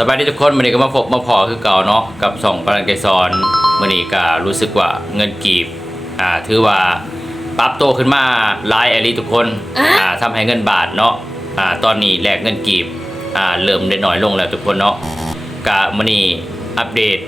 สบายดีทุกคนวันนี้ก็มาพบมาพอคือเก่าเนาะกับสองปรันไกซอนวันนี้ก็รู้สึกว่าเงินกีบอ่าถือว่าปรับโตขึ้นมาหลายอลีทุกคนอ่าทำให้เงินบาทเนาะอ่าตอนนี้แลกเงินกีบอ่าเริ่มได้น้อยลงแล้วทุกคนเนาะกะมันนี้อัปเดต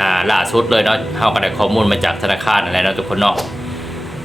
อ่าล่าสุดเลยเนาะเฮาก็ได้ข้อมูลมาจากธนาคารอะไรเนาะทุกคนเนาะ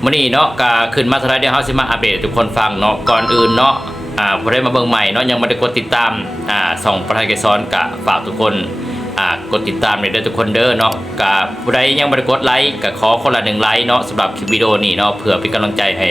มื่อนี้เนาะก็ขึ้นมาเท่าไรเดี๋ยวเฮาสิมาอัปเดตให้ทุกคนฟังเนาะก่อนอื่นเนาะ อ่าผู้ใดมาเบิ่งใหม่เนาะยังไม่ได้กดติดตามอ่าสองประธานเกซ้อนกะฝากทุกคนอ่ากดติดตามเลยเด้อทุกคนเด้อเนาะกะผู้ใดยังไม่ได้กดไลค์ก็ขอคนละหนึ่งไลค์เนาะสำหรับคลิปวิดีโอนี้เนาะเพื่อเป็นกำลังใจให้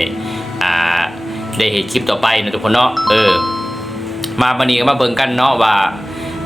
อ่าได้เห็นคลิปต่อไปนะทุกคนเนาะเออมาวันนี้ก็มาเบิ่งกันเนาะว่า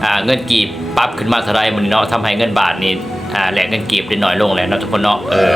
อ่าเงินกีบปรับขึ้นมาเท่าไรมันเนาะทำให้เงินบาทนี่อ่าแหลกเงินกีบได้น้อยลงแล้วเนาะทุกคนเนาะเออ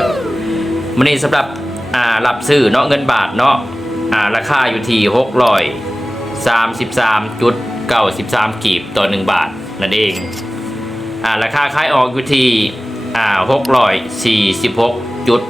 มันนี้สำหรับอ่ารับซื้อเนาะเงินบาทเนาะอ่าราคาอยู่ที่หกร้อย สามสิบสามจุดเก้าสิบสามกีบต่อหนึ่งบาทนั่นเองอ่าราคาขายออกอยู่ที่อ่าหกร้อยสี่สิบหกจุด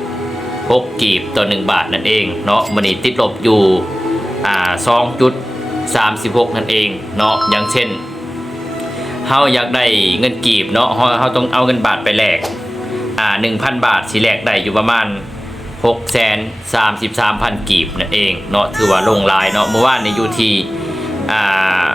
หกกีบต่อหนึ่งบาทนั่นเองเนาะมันนี้ติดลบอยู่อ่าสองจุดสามสิบหกนั่นเองเนาะอย่างเช่นเฮาอยากได้เงินกีบเนาะเฮาต้องเอาเงินบาทไปแลกอ่าหนึ่งพันบาทสีแลกได้อยู่ประมาณ หกแสนสามสิบสามพันกีบนั่นเองเนาะถือว่าลงลายเนาะเมื่อวานในยูทีอ่า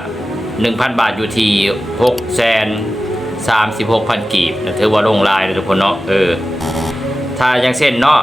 หนึ่งพันบาทอยู่ที่หกแสนสามสิบหกพันกีบนะถือว่าลงลายนะทุกคนเนาะเออถ้าอย่างเช่นเนาะ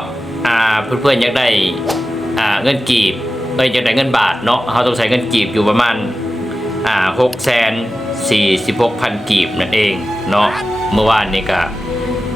อ่าเพื่อนๆอยากได้อ่าเงินกีบเอ้ยอยากได้เงินบาทเนาะเขาต้องใช้เงินกีบอยู่ประมาณอ่าหกแสนสี่สิบหกพันกีบนั่นเองเนาะเมื่อวานนี้ก็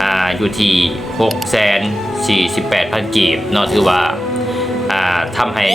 อ่าอยู่ที่6แสน48พันกีบเนาะถือว่าอ่าทำให้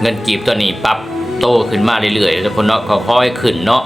เงินกีบตัวนี้ปรับโตขึ้นมาเรื่อยๆทุกคนเนาะค่อยๆขึ้นเนาะ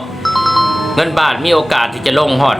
เงินบาทมีโอกาสที่จะลงฮอด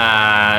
อ่า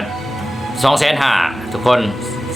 สองแสนหาทุกคน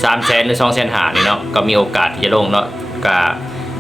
สามแสนหรือสองแสนหานี่เนาะก็มีโอกาสที่จะลงเนาะก็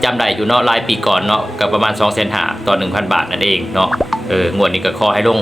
จำได้อยู่เนาะรายปีก่อนเนาะก็ประมาณ2องแสนหาต่อ1,000บาทนั่นเองเนาะเอองวดนี้ก็ขอให้ลง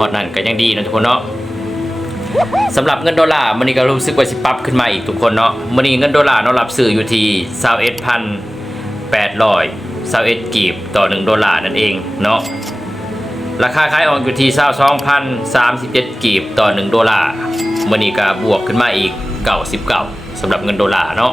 ฮอดนั่นก็ยังดีนะทุกคนเนาะ สำหรับเงินดอลลาร์มันนี่ก็รู้สึกว่าสิปรับขึ้นมาอีกทุกคนเนาะมันนี่เงินดอลลาร์เนาะรับซื้ออยู่ที่สาเอ็ดพันแปดร้อยสาเอ็ดกีบต่อหนึ่งดอลลาร์นั่นเองเนาะราคาขายออกอยู่ที่สาสองพันสามสิบเจ็ดกีบต่อหนึ่งดอลลาร์มันนี่ก็บวกขึ้นมาอีกเก่าสิบเก่าสำหรับเงินดอลลาร์เนาะ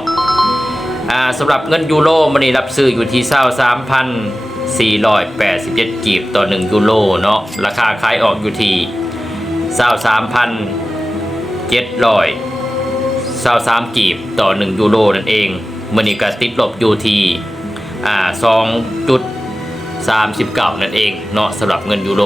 อ่าสำหรับเงินยูโรมันนี่รับซื้ออยู่ที่เศร้าสามพันสี่ร้อยบเจ็ดกีบต่อหนึ่งยูโรเนาะราคาขายออกอยู่ที่ เศร้าสามพันเจ็ดร้อยสามกีบต่อหนึ่งยูโรนั่นเองมันนี่ก็ติดลบอยู่ที่อ่าสองจุดสามสิบเก้านั่นเองเนาะสำหรับเงินยูโร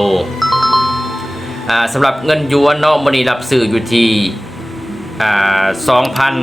อ่าสำหรับเงินยวนเนาะมันนี่รับซื้ออยู่ที่อ่าสองพัน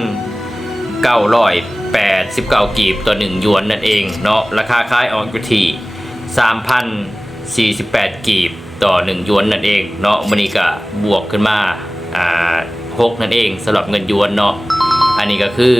เก้าร้อยแปดสิบเก้ากีบต่อหนึ่งหยวนนั่นเองเนาะราคาขายออกอยู่ที่สามพันสี่สิบแปดกีบต่อหนึ่งหยวนนั่นเองเนาะมันนี่ก็บวกขึ้นมาอ่า หกนั่นเองสำหรับเงินยวนเนาะอันนี้ก็คือ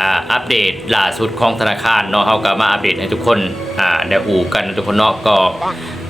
อ่าอัปเดตล่าสุดของธนาคารเนาะเขาก็มาอัปเดตให้ทุกคนอ่าได้อูกันทุกคนเนาะก็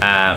อ่า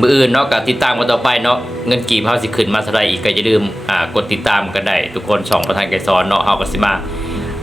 มืออื่นเนาะก็ติดตามกันต่อไปเนาะเงินกีบเฮาสิขึ้นมาเท่าไหร่อีกก็อย่าลืมอ่ากดติดตามกันได้ทุกคนสองประธานไกรสอนเนาะเฮาก็สิมา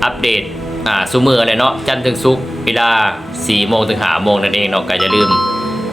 อัปเดตอ่าซุมืออะไรเนาะจันทร์ถึงศุกร์เวลา4โมงถึง5โมงนั่นเองเนาะก็อย่าลืม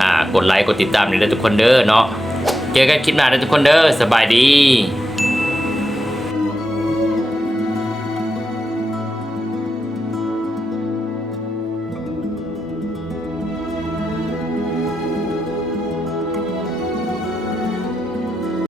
อ่ากดไลค์กดติดตามนี่ได้ทุกคนเด้อเนาะเจอกันคลิปหน้านะทุกคนเด้อสบายดี